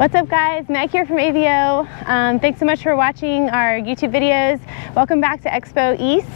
What's up guys, Meg here from AVO. Um, thanks so much for watching our YouTube videos. Welcome back to Expo East.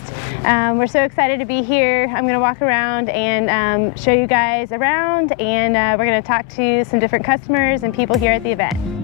Um, we're so excited to be here. I'm gonna walk around and um, show you guys around and uh, we're gonna talk to some different customers and people here at the event.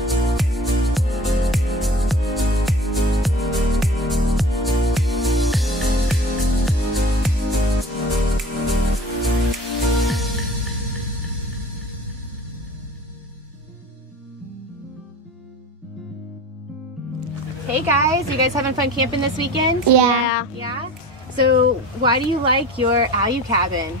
Guys, you guys having fun camping this weekend? Yeah. Yeah? So why do you like your Alu cabin?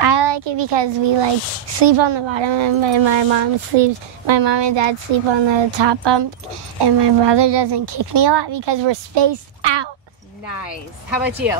I like it because we like sleep on the bottom and my, my mom sleeps, my mom and dad sleep on the top bunk and my brother doesn't kick me a lot because we're spaced out. Nice. How about you?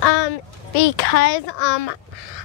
Um, because um,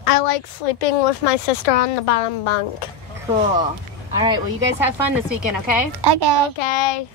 I like sleeping with my sister on the bottom bunk. Cool. All right, well, you guys have fun this weekend, okay? Okay. Okay.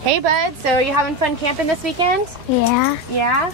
Hey, bud. So, are you having fun camping this weekend? Yeah. Yeah?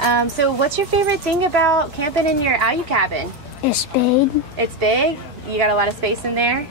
Um, so, what's your favorite thing about camping in your Alu cabin? It's big. It's big? You got a lot of space in there?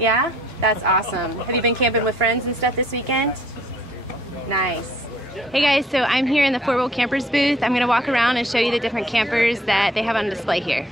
Yeah? That's awesome. Have you been camping with friends and stuff this weekend? Nice. Hey guys, so I'm here in the Four Wheel Campers booth. I'm gonna walk around and show you the different campers that they have on display here.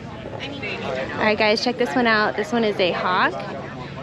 All right guys, check this one out. This one is a Hawk.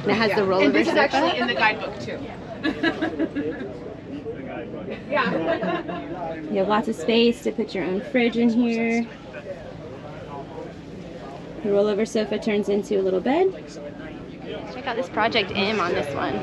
And it has yeah. the rollover And this is actually in the guidebook too. yeah. You have lots of space to put your own fridge in here. The rollover sofa turns into a little bed. Check out this Project M on this one.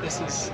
This is.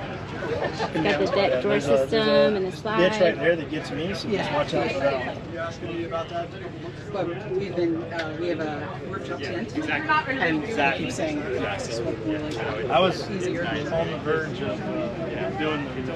It's got the deck drawer system and the slide. Ditch right there that gets me, so just watch out for that. You asking me about that? But we've been, uh, we have a workshop tent. Exactly. And exactly. keep saying this is what really I was easier. on the verge of uh, doing the.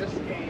Okay.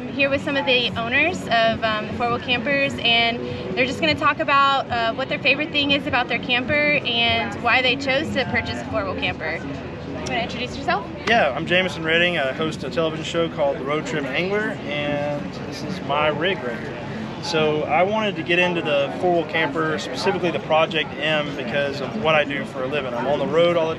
I'm here with some of the owners of um, the Four Wheel Campers, and they're just going to talk about uh, what their favorite thing is about their camper and why they chose to purchase a Four Wheel Camper. You want to introduce yourself? Yeah, I'm Jamison Redding. I host a television show called The Road Trip Angler, and this is my rig right here. So I wanted to get into the four-wheel camper, specifically the Project M, because of what I do for a living. I'm on the road all the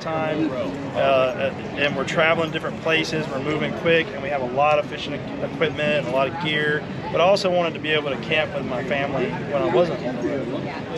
time, uh, and we're traveling different places. We're moving quick, and we have a lot of fishing equipment and a lot of gear. But I also wanted to be able to camp with my family when I wasn't on the road.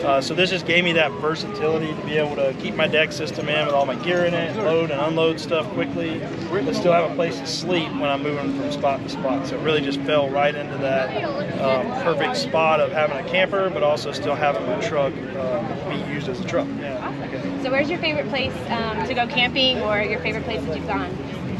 Uh, so this just gave me that versatility to be able to keep my deck system in with all my gear in it, load and unload stuff quickly, but still have a place to sleep when I'm moving from spot to spot. So it really just fell right into that um, perfect spot of having a camper, but also still having my truck uh, be used as a truck. Yeah. So where's your favorite place um, to go camping or your favorite place that you've gone?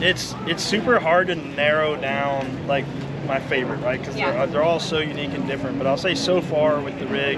It's it's super hard to narrow down like my favorite, right? Because Yeah. they're, they're all so unique and different. But I'll say so far with the rig,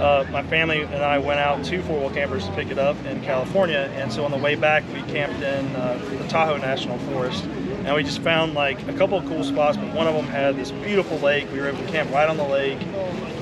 uh, my family and I went out to four wheel campers to pick it up in California, and so on the way back we camped in uh, the Tahoe National Forest, and we just found like a couple of cool spots. But one of them had this beautiful lake. We were able to camp right on the lake.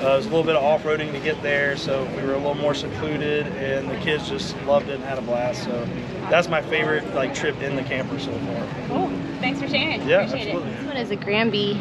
Uh, it was a little bit of off-roading to get there, so we were a little more secluded, and the kids just loved it and had a blast. So that's my favorite like trip in the camper so far. Cool. Thanks for sharing. Yeah, Appreciate absolutely. it. This one is a Granby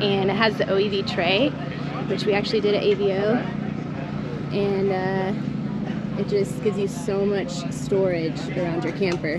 and it has the OEV tray, which we actually did at AVO. And uh, it just gives you so much storage around your camper.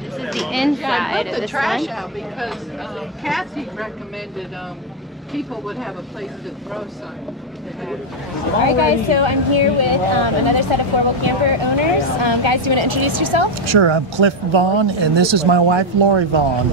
This is the Yeah, I inside put the trash one. out because um, Kathy recommended um, people would have a place to throw some. All right, guys. So I'm here with um, another set of four wheel camper owners. Um, guys, do you want to introduce yourself? Sure, I'm Cliff Vaughn, and this is my wife, Lori Vaughn.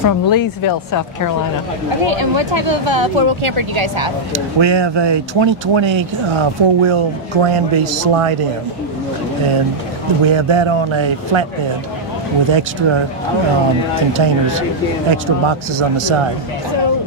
from Leesville, South Carolina. Okay. And what type of uh, four wheel camper do you guys have? We have a 2020 uh, four-wheel Granby slide-in, and we have that on a flatbed with extra um, containers, extra boxes on the side.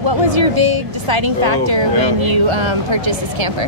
So, what was your big deciding factor when you um, purchased this camper?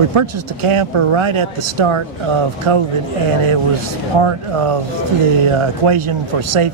We purchased the camper right at the start of COVID, and it was part of the uh, equation for safe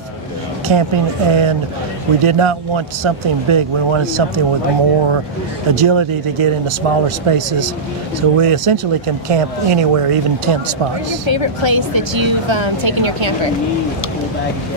camping. And we did not want something big. We wanted something with more agility to get into smaller spaces. So we essentially can camp anywhere, even tent spots. What's your favorite place that you've um, taken your camper?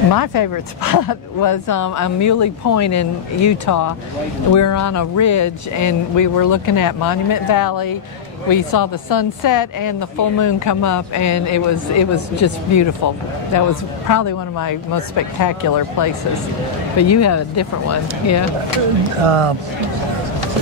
My favorite spot was um, a Muley Point in Utah. We were on a ridge and we were looking at Monument Valley. We saw the sunset and the full moon come up, and it was it was just beautiful. That was probably one of my most spectacular places. But you have a different one, yeah.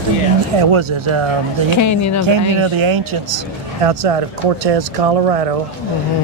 Yeah, was it um, the Canyon of the Canyon of the Ancients outside of Cortez, Colorado?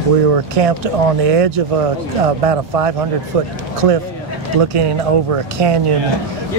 We were camped on the edge of a about a 500 foot cliff, looking over a canyon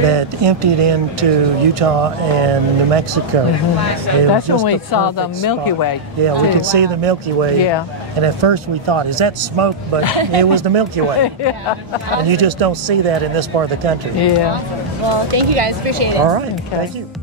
that emptied into Utah and New Mexico. Mm-hmm. That's when we the saw the perfect Milky spot. Way, Yeah, we too. could see the Milky Way. Yeah. And at first we thought, is that smoke? But it was the Milky Way. yeah. And you just don't see that in this part of the country. Yeah. Well, thank you guys. Appreciate it. All right. Thank you.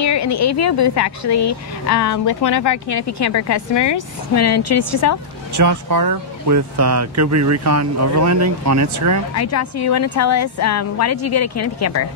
Here in the AVO booth actually um, with one of our Canopy Camper customers. Want to introduce yourself? Josh Carter with uh, Gobi Recon Overlanding on Instagram. All right, Josh, you want to tell us um, why did you get a Canopy Camper?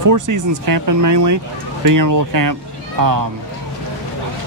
Four seasons camping mainly, being able to camp um,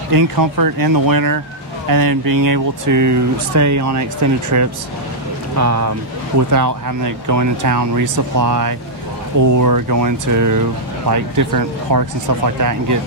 in comfort in the winter, and then being able to stay on extended trips um, without having to go into town, resupply, or go into like different parks and stuff like that and get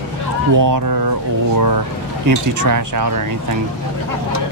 water or empty trash out or anything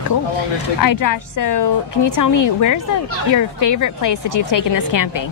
Cool. All right, Josh. So can you tell me where's the your favorite place that you've taken this camping?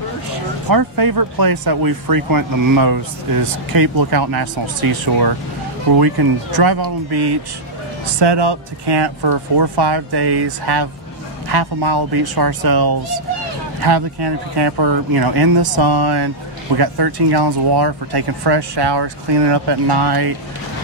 Our favorite place that we frequent the most is Cape Lookout National Seashore, where we can drive out on the beach, set up to camp for four or five days, have half a mile of beach to ourselves, have the canopy camper, you know, in the sun. We got 13 gallons of water for taking fresh showers, cleaning up at night,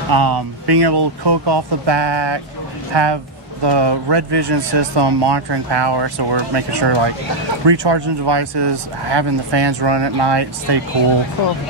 um, being able to cook off the back, have the RedVision system monitoring power, so we're making sure like recharging devices, having the fans run at night, stay cool.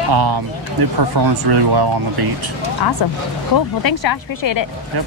Um, it performs really well on the beach. Awesome. Cool. Well, thanks, Josh. Appreciate it. Yep.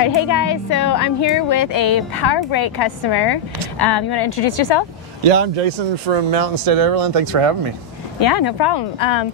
All right, hey guys, so I'm here with a Power Brake customer. Um, you want to introduce yourself? Yeah, I'm Jason from Mountain State Overland. Thanks for having me. Yeah, no problem. Um,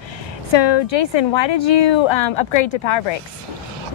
so, Jason, why did you um, upgrade to Power Brakes?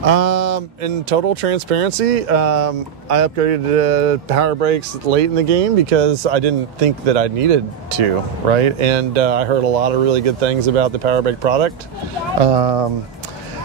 Um, in total transparency, um, I upgraded to Power Brakes late in the game because I didn't think that I needed to, right? And uh, I heard a lot of really good things about the Power Brake product. Um,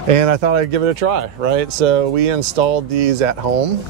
and I thought I'd give it a try, right? So we installed these at home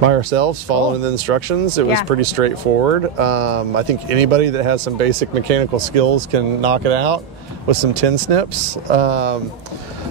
by ourselves, following the instructions. It was pretty straightforward. Um, I think anybody that has some basic mechanical skills can knock it out with some tin snips. Um,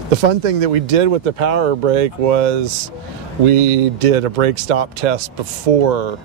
the fun thing that we did with the power brake was we did a brake stop test before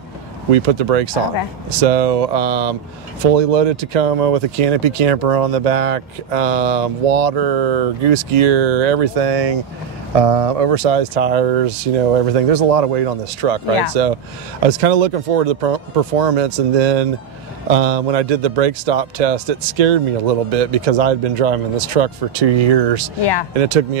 we put the brakes on. Okay. So um, fully loaded Tacoma with a canopy camper on the back, um, water, goose gear, everything. Uh, oversized tires, you know, everything. There's a lot of weight on this truck, right? Yeah. So I was kind of looking forward to the performance, and then um, when I did the brake stop test, it scared me a little bit because I had been driving this truck for two years, Yeah. and it took me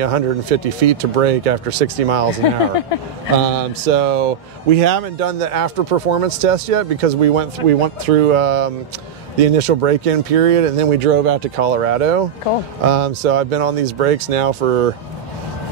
150 feet to brake after 60 miles an hour. um, so we haven't done the after performance test yet because we went we went through. Um, the initial break-in period, and then we drove out to Colorado. Cool. Um, so I've been on these brakes now for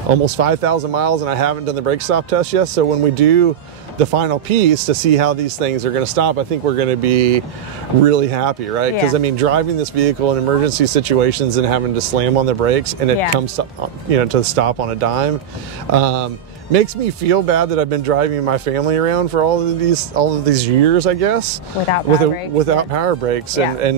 almost 5,000 miles, and I haven't done the brake stop test yet. So when we do the final piece to see how these things are going to stop, I think we're going to be really happy, right? Because Yeah. I mean, driving this vehicle in emergency situations and having to slam on the brakes and it Yeah. comes, to, you know, to the stop on a dime. Um, makes me feel bad that I've been driving my family around for all of these all of these years, I guess, Without with power a- brakes, without yeah. power brakes and, Yeah. and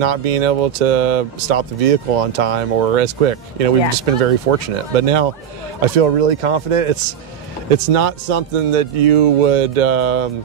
not being able to stop the vehicle on time or as quick. You know, we've Yeah. just been very fortunate. But now I feel really confident. It's it's not something that you would um,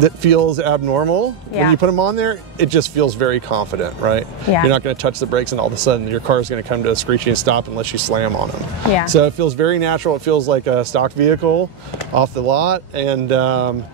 that feels abnormal Yeah. when you put them on there. It just feels very confident, right? Yeah. You're not going to touch the brakes and all of a sudden your car is going to come to a screeching stop unless you slam on them. Yeah. So it feels very natural. It feels like a stock vehicle off the lot, and um,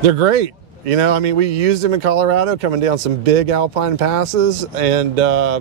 they're great. You know, I mean, we used them in Colorado, coming down some big alpine passes, and uh,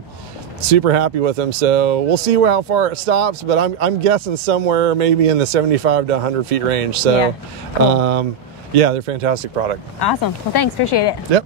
super happy with them. So we'll see how far it stops, but I'm, I'm guessing somewhere maybe in the 75 to 100 feet range. So, Yeah. Cool. um, yeah, they're a fantastic product. Awesome. Well, thanks. Appreciate it. Yep.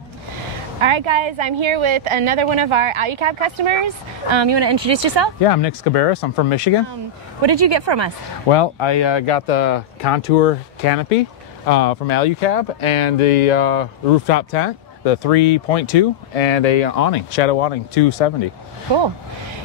All right, guys, I'm here with another one of our AluCab customers. Um, you want to introduce yourself? Yeah, I'm Nick Scabaris. I'm from Michigan. Um, what did you get from us? Well, I uh, got the Contour canopy uh, from Alucab and the uh, rooftop tent, the 3.2, and a awning, shadow awning, 270. Cool.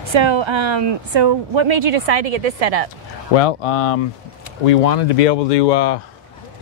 So, um, so what made you decide to get this set up? Well, um, we wanted to be able to uh,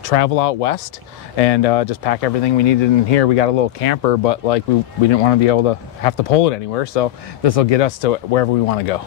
travel out west and uh, just pack everything we needed in here. We got a little camper, but like we, we didn't want to be able to have to pull it anywhere, so this will get us to wherever we want to go.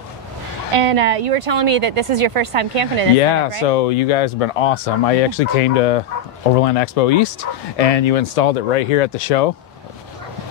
And uh, you were telling me that this is your first time camping in this. Yeah, right? so you guys have been awesome. I actually came to Overland Expo East and you installed it right here at the show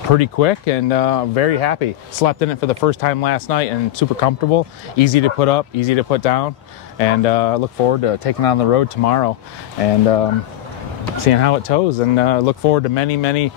pretty quick and uh, very happy. Slept in it for the first time last night and super comfortable, easy to put up, easy to put down, and uh, look forward to taking it on the road tomorrow and um, seeing how it tows. And uh, look forward to many, many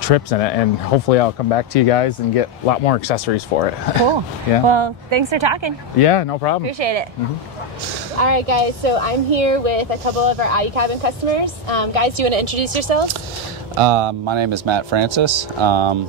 trips in it. And hopefully, I'll come back to you guys and get a lot more accessories for it. Cool. Yeah. Well, thanks for talking. yeah, no problem. Appreciate it. Mhm. All right, guys. So I'm here with a couple of our Alu Cabin customers. Um, guys, do you want to introduce yourselves? Um, my name is Matt Francis. Um,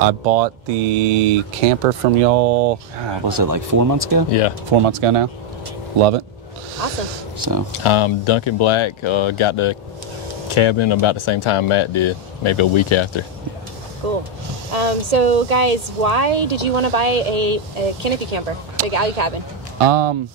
I bought the camper from y'all. God, was it like four months ago? Yeah. Four months ago now. Love it. Awesome. So Um, Duncan Black uh, got the cabin about the same time Matt did, maybe a week after. Cool. Um, so, guys, why did you want to buy a, a canopy camper, big Alu Cabin? Um,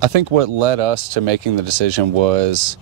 I think what led us to making the decision was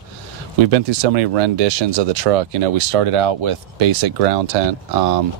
we've been through so many renditions of the truck. You know, we started out with basic ground tent. Um,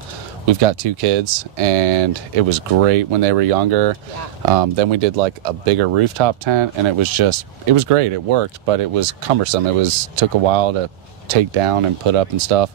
we've got two kids, and it was great when they were younger. Um, then we did like a bigger rooftop tent, and it was just it was great. It worked, but it was cumbersome. It was took a while to take down and put up and stuff.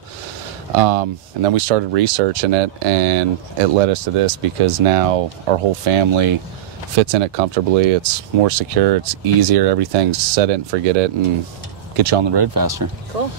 Um, and then we started researching it, and it led us to this because now our whole family fits in it comfortably. It's more secure, it's easier, everything's set it and forget it, and get you on the road faster. Cool.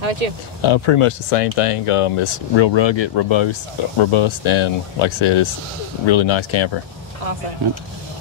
How about you? Uh, pretty much the same thing. Um, it's real rugged, robust, robust, and like I said, it's really nice camper. Awesome.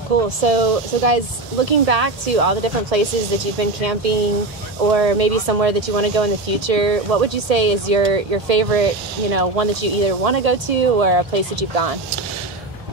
Cool. So, so guys, looking back to all the different places that you've been camping, or maybe somewhere that you want to go in the future, what would you say is your your favorite? You know, one that you either want to go to or a place that you've gone.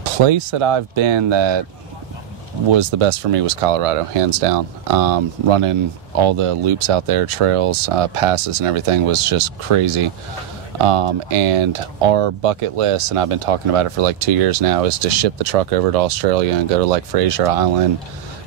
Place that I've been that was the best for me was Colorado, hands down. Um, running all the loops out there, trails, uh, passes, and everything was just crazy. Um, and our bucket list, and I've been talking about it for like two years now, is to ship the truck over to Australia and go to like Fraser Island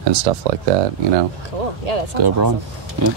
and stuff like that. You know. Cool. Yeah, that sounds Go abroad. awesome.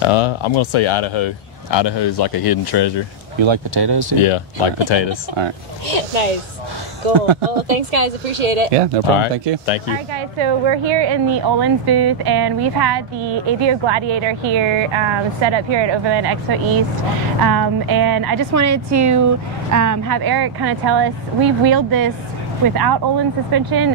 Yeah. Uh, I'm gonna say Idaho. Idaho is like a hidden treasure. You like potatoes? dude? Yeah, like potatoes. All right. nice. Cool. Well, thanks, guys. Appreciate it. Yeah, no problem. All right. Thank you. Thank you. All right, guys, so we're here in the Öhlins booth, and we've had the AVO Gladiator here um, set up here at Overland Expo East. Um, and I just wanted to um, have Eric kind of tell us we've wheeled this without Olin suspension,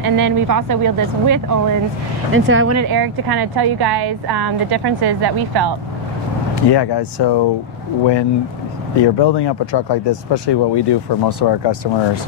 and then we've also wheeled this with Öhlins. And so I wanted Eric to kind of tell you guys um, the differences that we felt. Yeah, guys. So when you're building up a truck like this, especially what we do for most of our customers,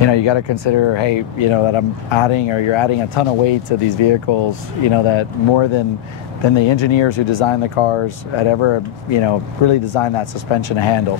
you know, you got to consider, hey, you know, that I'm adding or you're adding a ton of weight to these vehicles. You know, that more than than the engineers who design the cars had ever, you know, really designed that suspension handle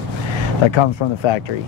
that comes from the factory.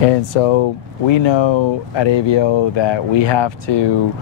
And so we know at AVO that we have to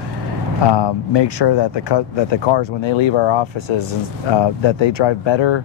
um, make sure that the that the cars when they leave our offices uh, that they drive better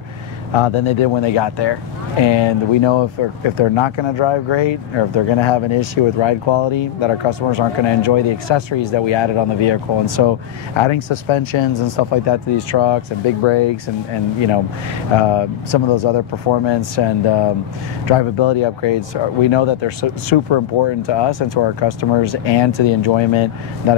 uh, than they did when they got there. And we know if they're if they're not going to drive great or if they're going to have an issue with ride quality, that our customers aren't going to enjoy the accessories that we added on the vehicle. And so, adding suspensions and stuff like that to these trucks and big brakes and and you know uh, some of those other performance and um, drivability upgrades, we know that they're su- super important to us and to our customers and to the enjoyment, that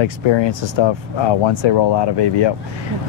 experience and stuff uh, once they roll out of AVO.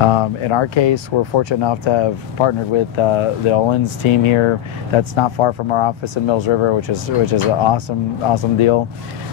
Um, in our case, we're fortunate enough to have partnered with uh, the Öhlins team here. That's not far from our office in Mills River, which is which is an awesome awesome deal.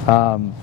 Um,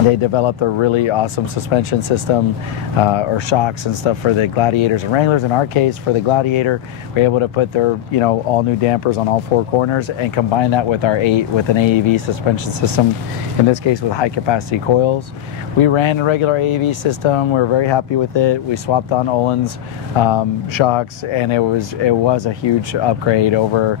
they developed a really awesome suspension system uh, or shocks and stuff for the Gladiators and Wranglers. In our case, for the Gladiator, we're able to put their you know all new dampers on all four corners and combine that with our eight with an AEV suspension system. In this case, with high capacity coils. We ran a regular AEV system. We were very happy with it. We swapped on Öhlins um, shocks, and it was it was a huge upgrade over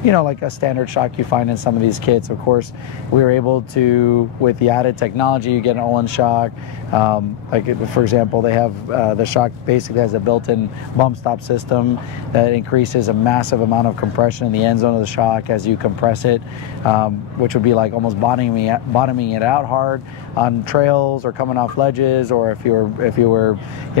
you know like a standard shock you find in some of these kits. Of course, we were able to with the added technology, you get an Olin shock. Um, like for example, they have uh, the shock basically has a built-in bump stop system that increases a massive amount of compression in the end zone of the shock as you compress it, um, which would be like almost bottoming bottoming it out hard on trails or coming off ledges, or if you were if you were, you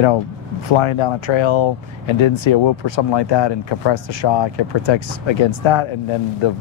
know, flying down a trail and didn't see a whoop or something like that and compress the shock, it protects against that, and then the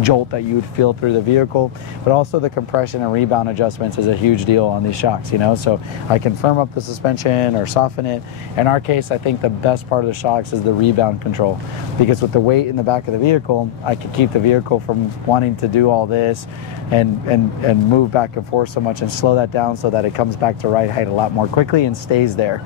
jolt that you would feel through the vehicle, but also the compression and rebound adjustments is a huge deal on these shocks, you know. So I can firm up the suspension or soften it. In our case, I think the best part of the shocks is the rebound control because with the weight in the back of the vehicle, I can keep the vehicle from wanting to do all this and, and, and move back and forth so much and slow that down so that it comes back to right height a lot more quickly and stays there.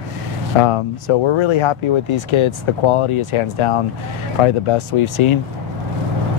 Um, so we're really happy with these kits. The quality is hands down probably the best we've seen.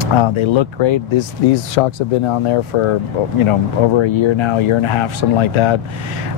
Uh, they look great. These these shocks have been on there for you know over a year now, a year and a half, something like that.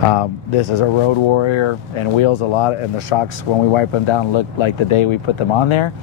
Um, this is a Road Warrior and wheels a lot, and the shocks when we wipe them down look like the day we put them on there.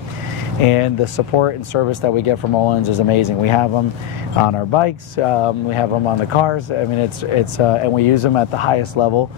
And the support and service that we get from Öhlins is amazing. We have them on our bikes, um, we have them on the cars. I mean, it's it's uh, and we use them at the highest level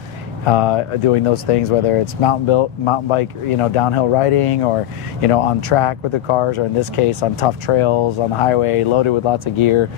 uh, doing those things, whether it's mountain built, mountain bike, you know, downhill riding, or you know, on track with the cars, or in this case, on tough trails on the highway, loaded with lots of gear,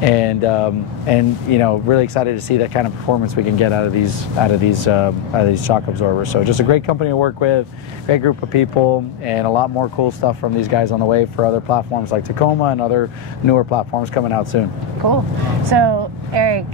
and um, and you know, really excited to see that kind of performance we can get out of these out of these uh, out of these shock absorbers. So just a great company to work with, great group of people, and a lot more cool stuff from these guys on the way for other platforms like Tacoma and other newer platforms coming out soon. Cool. So,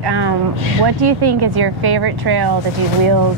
um, what do you think is your favorite trail that you've wheeled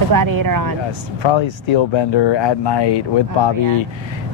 the Gladiator on? Yes, probably Steel Bender at night with Bobby.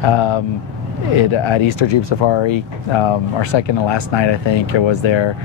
Um, it, at Easter Jeep Safari, um, our second to last night, I think it was there,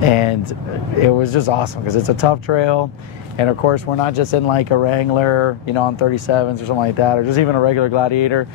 and it was just awesome because it's a tough trail, and of course we're not just in like a Wrangler, you know, on 37s or something like that, or just even a regular Gladiator.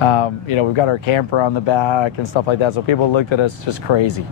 Um, you know, we've got our camper on the back and stuff like that, so people looked at us just crazy,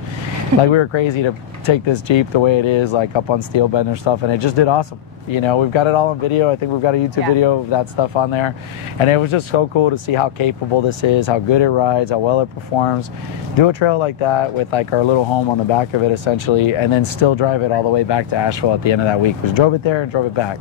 like we were crazy to take this Jeep the way it is, like up on Steel Bender stuff, and it just did awesome. You know, we've got it all on video. I think we've got a YouTube Yeah. video of that stuff on there. And it was just so cool to see how capable this is, how good it rides, how well it performs. Do a trail like that with like our little home on the back of it essentially, and then still drive it all the way back to Asheville at the end of that week. We drove it there and drove it back.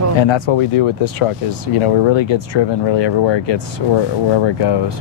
Cool. And that's what we do with this truck is, you know, it really gets driven really everywhere it gets, or wherever it goes.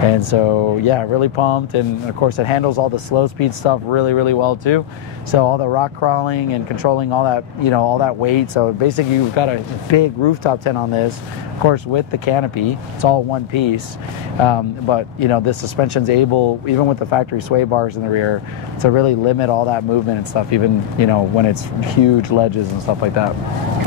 And so, yeah, really pumped. And of course, it handles all the slow speed stuff really, really well too. So all the rock crawling and controlling all that, you know, all that weight. So basically, you've got a big rooftop tent on this. Of course, with the canopy, it's all one piece. Um, but you know, the suspension's able, even with the factory sway bars in the rear, to really limit all that movement and stuff. Even you know, when it's huge ledges and stuff like that.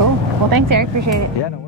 Cool. Well, thanks, Eric. Appreciate it. Yeah. No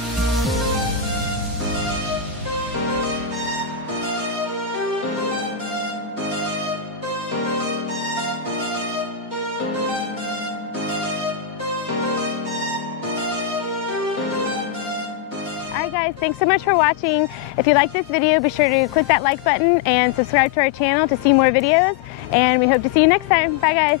guys, thanks so much for watching. If you like this video, be sure to click that like button and subscribe to our channel to see more videos. And we hope to see you next time. Bye, guys.